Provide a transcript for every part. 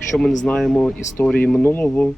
Якщо ми не знаємо історії минулого,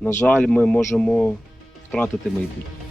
на жаль, ми можемо втратити майбутнє.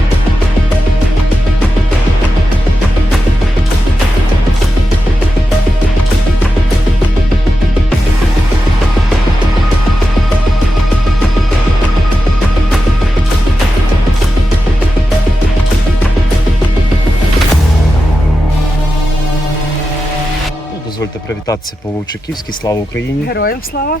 Дозвольте привітатися по Вовчаківській. Слава Україні! Героям слава!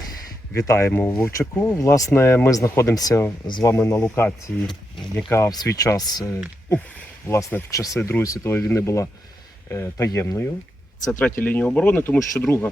Вітаємо у Вовчаку. Власне, ми знаходимося з вами на локації, яка в свій час, е, власне, в часи Другої світової війни була е, таємною. Це третя лінія оборони, тому що друга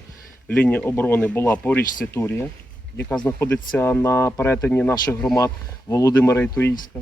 лінія оборони була по річці Турія, яка знаходиться на перетині наших громад Володимира і Турійська.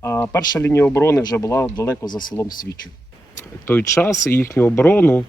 А перша лінія оборони вже була далеко за селом Свічів. Той час і їхню оборону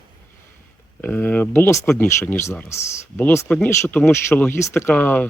було складніше, ніж зараз. Було складніше, тому що логістика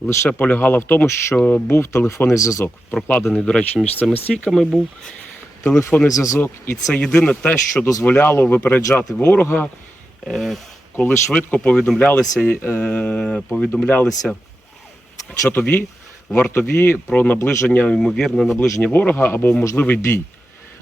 лише полягала в тому, що був телефонний зв'язок. Прокладений, до речі, між цими стійками був телефонний зв'язок. І це єдине те, що дозволяло випереджати ворога, е, коли швидко повідомлялися, е, повідомлялися чатові, вартові про наближення, ймовірне наближення ворога або можливий бій.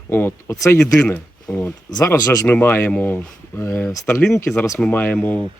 От, оце єдине. От. Зараз же ж ми маємо е, старлінки, зараз ми маємо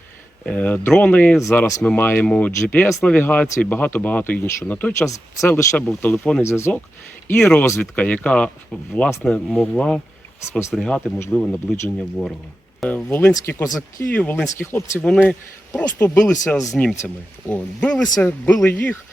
е, дрони, зараз ми маємо GPS-навігацію і багато-багато іншого. На той час це лише був телефонний зв'язок і розвідка, яка власне могла спостерігати можливе наближення ворога. Е, Волинські козаки, волинські хлопці, вони просто билися з німцями. От, билися, били їх.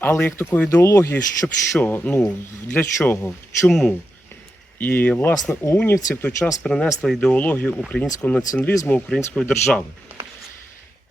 Але як такої ідеології, щоб що? Ну для чого? Чому? І, власне, ОУНівці в той час принесли ідеологію українського націоналізму, української держави.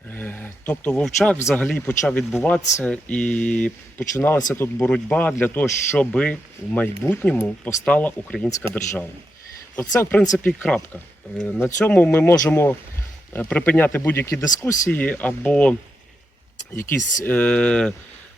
Е, Тобто Вовчак взагалі почав відбуватися і починалася тут боротьба для того, щоб в майбутньому постала українська держава. Оце, в принципі, крапка. Е, На цьому ми можемо е, припиняти будь-які дискусії або якісь е,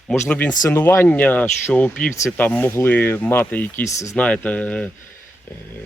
можливі інсценування, що опівці там могли мати якісь, знаєте,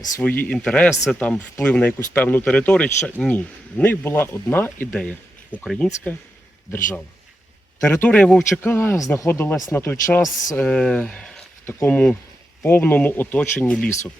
свої інтереси, там вплив на якусь певну територію. Ні, в них була одна ідея українська держава. Територія Вовчака знаходилась на той час е, в такому повному оточенні лісу.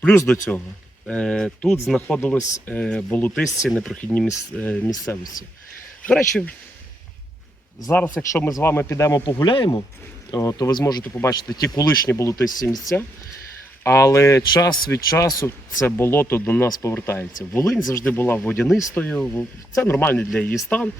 Плюс до цього е, тут знаходились е, болотисті непрохідні міс, е, місцевості. До речі, зараз, якщо ми з вами підемо погуляємо, о, то ви зможете побачити ті колишні болотисті місця. Але час від часу це болото до нас повертається. Волинь завжди була водянистою, це нормальний для її стан.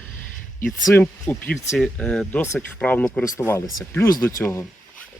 І цим упівці е, досить вправно користувалися. Плюс до цього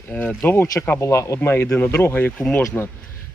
е, до Вовчака була одна єдина дорога, яку можна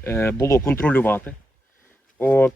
е, було контролювати. От,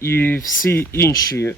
і всі інші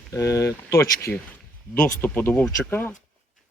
точки доступу до Вовчака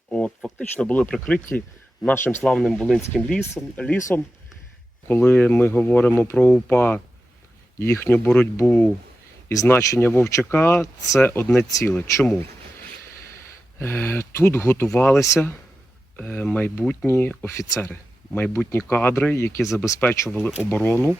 от, фактично були прикриті нашим славним Волинським лісом. лісом. Коли ми говоримо про УПА, їхню боротьбу і значення Вовчака, це одне ціле. Чому? Е, Тут готувалися е, майбутні офіцери, майбутні кадри, які забезпечували оборону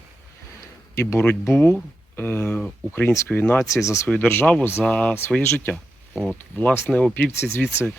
і боротьбу е, української нації за свою державу, за своє життя. От, власне, опівці звідси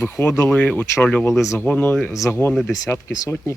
виходили, очолювали загони, загони, десятки, сотні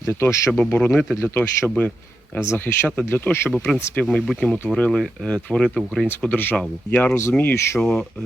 для того, щоб оборонити, для того, щоб е, захищати, для того, щоб в принципі в майбутньому творили е, творити українську державу. Я розумію, що е,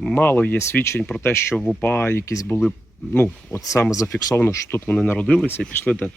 мало є свідчень про те, що в УПА якісь були. Ну, от саме зафіксовано, що тут вони народилися і пішли де,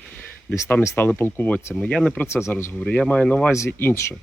десь там і стали полководцями. Я не про це зараз говорю. Я маю на увазі інше.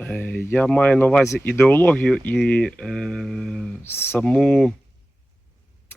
Е, Я маю на увазі ідеологію і е, саму,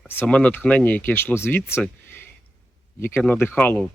саме натхнення, яке йшло звідси, яке надихало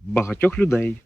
багатьох людей,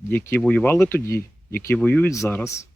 які воювали тоді, які воюють зараз,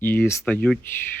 і стають,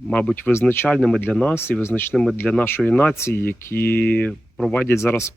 мабуть, визначальними для нас і визначними для нашої нації, які проводять зараз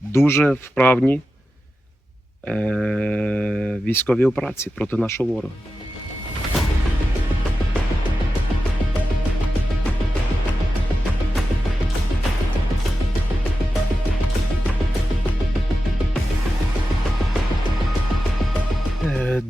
дуже вправні е- військові операції проти нашого ворога.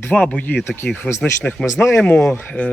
Два бої таких визначних ми знаємо. Е,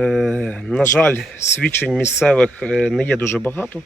На жаль, свідчень місцевих е, не є дуже багато,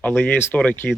але є історики,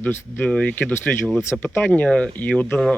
які досліджували це питання. І одна, е,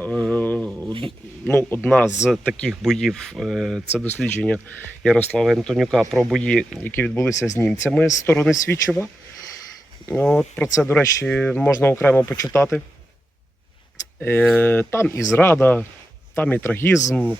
ну, одна з таких боїв це дослідження Ярослава Антонюка про бої, які відбулися з німцями з сторони Свічева. От, про це, до речі, можна окремо почитати. Там і зрада, там і трагізм.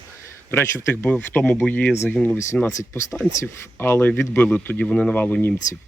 До речі, в, тих, в тому бої загинуло 18 повстанців, але відбили тоді вони навалу німців.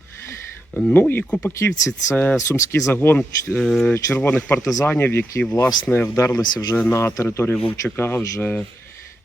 Ну і Купаківці це сумський загон е, червоних партизанів, які власне вдерлися вже на територію Вовчака вже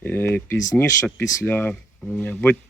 е, пізніше, після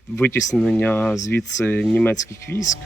витіснення звідси німецьких військ.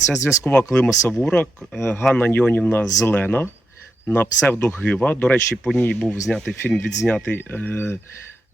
Це зв'язкова Клима Савура, е, Ганна Йонівна Зелена на псевдогива. До речі, по ній був знятий фільм, відзнятий. е,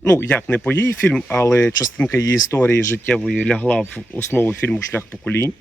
Ну, як не по її фільм, але частинка її історії життєвої лягла в основу фільму Шлях поколінь,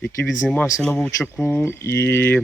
який відзнімався на Вовчаку. І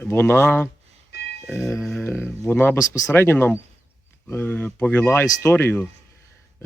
вона, е, вона безпосередньо нам повіла історію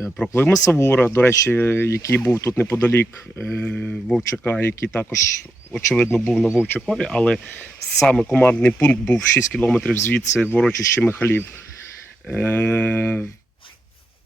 Е, Про Клима Савура, до речі, який був тут неподалік е, Вовчака, який також, очевидно, був на Вовчакові, але саме командний пункт був 6 кілометрів звідси в урочищі Михалів. Е,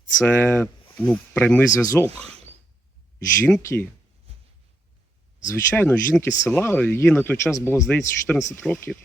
Це ну, прямий зв'язок жінки. Звичайно, жінки з села, їй на той час було, здається, 14 років.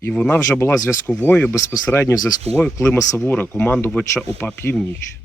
І вона вже була зв'язковою, безпосередньо зв'язковою Клима Савура, командувача ОПА Північ.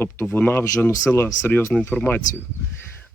Тобто вона вже носила серйозну інформацію.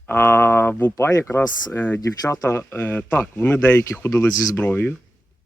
А в УПА якраз е, дівчата, е, так, вони деякі ходили зі зброєю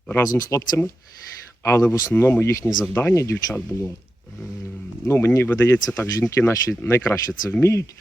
разом з хлопцями, але в основному їхнє завдання дівчат було. Ну, мені видається так, жінки наші найкраще це вміють,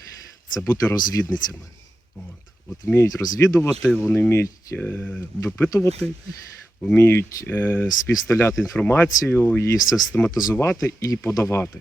це бути розвідницями. От, От вміють розвідувати, вони вміють е, випитувати, вміють співставляти інформацію, її систематизувати і подавати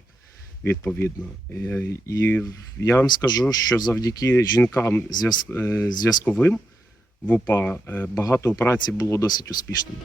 відповідно. Е, І я вам скажу, що завдяки жінкам е, зв'язковим в УПА е, багато операцій було досить успішними.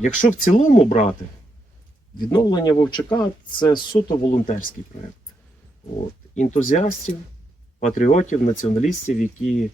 Якщо в цілому брати, відновлення Вовчака це суто волонтерський проєкт. Ентузіастів, патріотів, націоналістів, які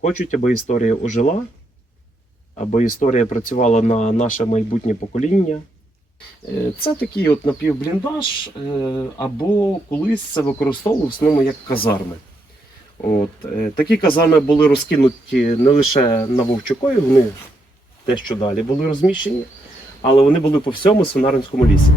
хочуть, аби історія ожила, аби історія працювала на наше майбутнє покоління. Е, Це такий от напівбліндаж, е, або колись це використовували в основному як казарми. От. е, Такі казарми були розкинуті не лише на Вовчакові, вони дещо далі були розміщені, але вони були по всьому свинаринському лісі.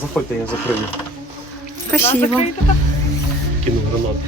Заходьте, я закрию. Спасибо. Кину гранату.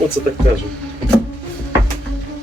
Ну, це так кажуть.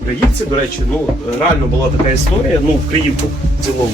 В Криївці, до речі, ну, реально була така історія, ну, в Криївку в цілому.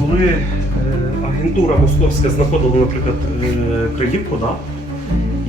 Коли е, агентура московська знаходила, наприклад, е, Криївку, да?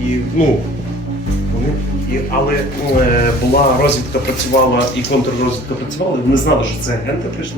і, ну, вони, і, але ну, е, була розвідка працювала і контррозвідка працювала, і вони знали, що це агенти прийшли.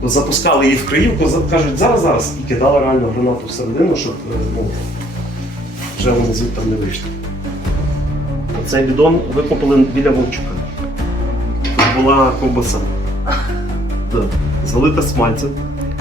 То запускали її в Криївку, кажуть, зараз, зараз, і кидали реально гранату всередину, щоб е, ну, вже вони звідти не вийшли. Цей бідон викопали біля Вовчука. Тут була ковбаса. Да. Залита смальцем,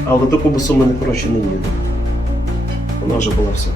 але ту ковбасу ми не коротше не їли. Вона вже була все.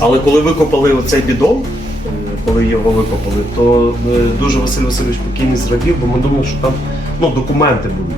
Але коли викопали оцей бідон, е, коли його викопали, то е, дуже Василь Васильович покійний зрадів, бо ми думали, що там ну, документи були.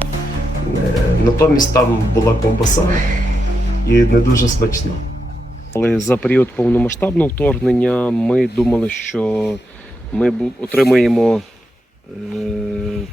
Е, Натомість там була ковбаса і не дуже смачна. Але за період повномасштабного вторгнення ми думали, що ми отримаємо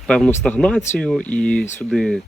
певну стагнацію, і сюди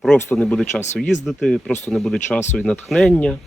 просто не буде часу їздити, просто не буде часу і натхнення,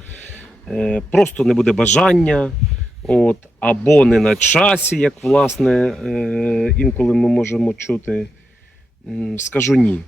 просто не буде бажання. От, або не на часі, як власне е, інколи ми можемо чути. Скажу ні.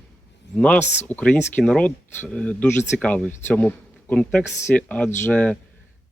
В нас український народ е, дуже цікавий в цьому контексті, адже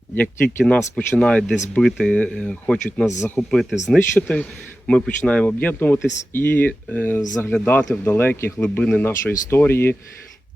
як тільки нас починають десь бити, е, хочуть нас захопити, знищити, ми починаємо об'єднуватись і е, заглядати в далекі глибини нашої історії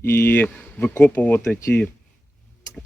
і викопувати ті,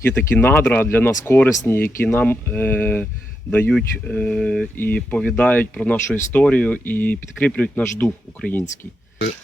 ті такі надра для нас корисні, які нам е, дають е, і повідають про нашу історію і підкріплюють наш дух український.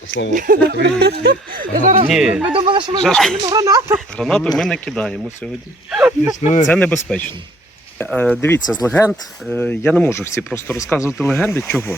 Слава Україні. Ні. Ми думали, що ми Жашко. викинемо гранату. Гранату ми не кидаємо сьогодні. Це Це небезпечно. Е, дивіться, з легенд е, я не можу всі просто розказувати легенди. Чого?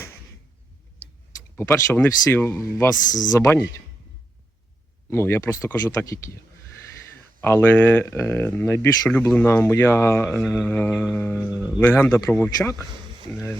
По-перше, вони всі вас забанять. Ну, я просто кажу так, як є. Але е, найбільш улюблена моя е, легенда про вовчак, е,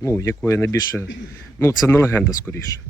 ну, якої найбільше. Ну, це не легенда скоріше.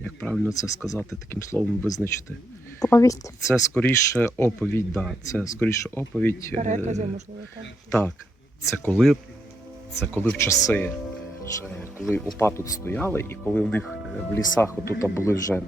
Як правильно це сказати, таким словом визначити? Повість. Це скоріше оповідь, да. Це скоріше оповідь. е, Перекази, можливо, так. Так. Це коли, це коли в часи, е, коли УПА тут стояли, і коли в них е, в лісах отут були вже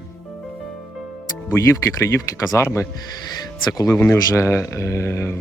боївки, криївки, казарми. Це коли вони вже е,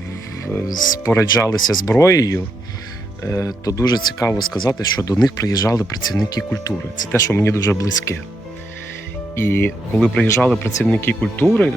споряджалися зброєю. е, То дуже цікаво сказати, що до них приїжджали працівники культури. Це те, що мені дуже близьке. І коли приїжджали працівники культури, е,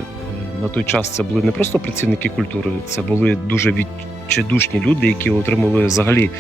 на той час це були не просто працівники культури, це були дуже відчайдушні люди, які отримали взагалі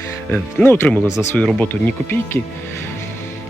не отримали за свою роботу ні копійки,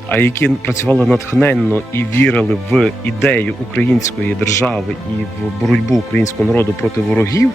а які працювали натхненно і вірили в ідею української держави і в боротьбу українського народу проти ворогів.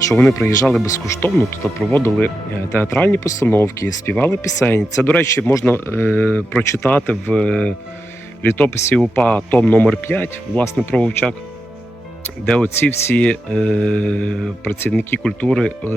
Що вони приїжджали безкоштовно, тут проводили е, театральні постановки, співали пісень. Це, до речі, можна е, прочитати в е, літописі УПА том номер 5, власне, про Вовчак, де оці всі е, працівники культури е,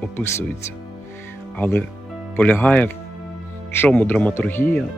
описуються. Але полягає в чому драматургія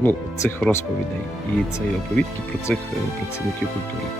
ну, цих розповідей і цієї оповідки про цих е, працівників культури.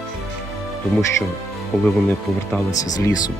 Тому що коли вони поверталися з лісу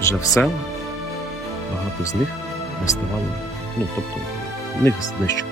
вже в села, багато з них не ставало, ну тобто них знищили.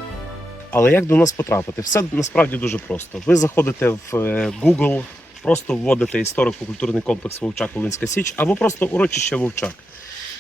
Але як до нас потрапити? Все насправді дуже просто. Ви заходите в е, Google, просто вводите історико-культурний комплекс Вовчак Волинська Січ або просто урочище Вовчак.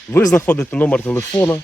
Ви знаходите номер телефона.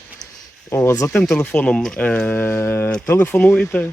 От, за тим телефоном е- телефонуєте.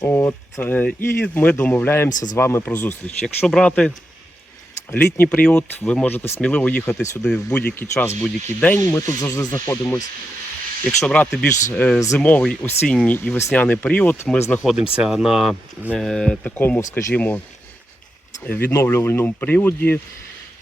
От, е- і ми домовляємося з вами про зустріч. Якщо брати літній період, ви можете сміливо їхати сюди в будь-який час, будь-який день. Ми тут завжди знаходимось. Якщо брати більш е, зимовий, осінній і весняний період, ми знаходимося на е, такому, скажімо, відновлювальному періоді,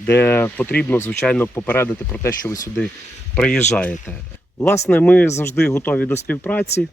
де потрібно, звичайно, попередити про те, що ви сюди приїжджаєте. Власне, ми завжди готові до співпраці,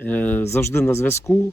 е, завжди на зв'язку.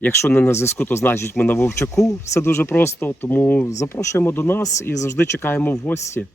Якщо не на зв'язку, то значить ми на Вовчаку. Все дуже просто. Тому запрошуємо до нас і завжди чекаємо в гості.